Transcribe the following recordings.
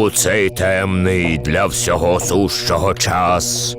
У цей темний для всього сущого час.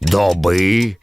Доби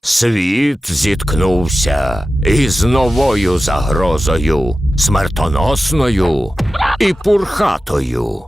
світ зіткнувся із новою загрозою, смертоносною і пурхатою.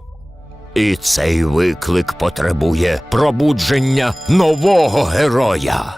І цей виклик потребує пробудження нового героя,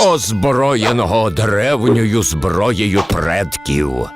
озброєного древньою зброєю предків.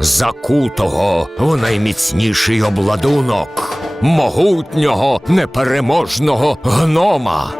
Закутого в найміцніший обладунок могутнього непереможного гнома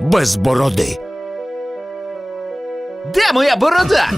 без бороди. Де моя борода?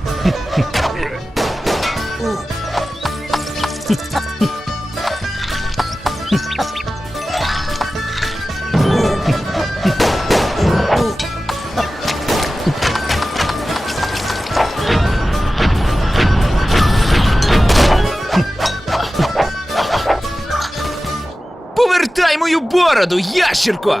Повертай мою бороду, ящірко!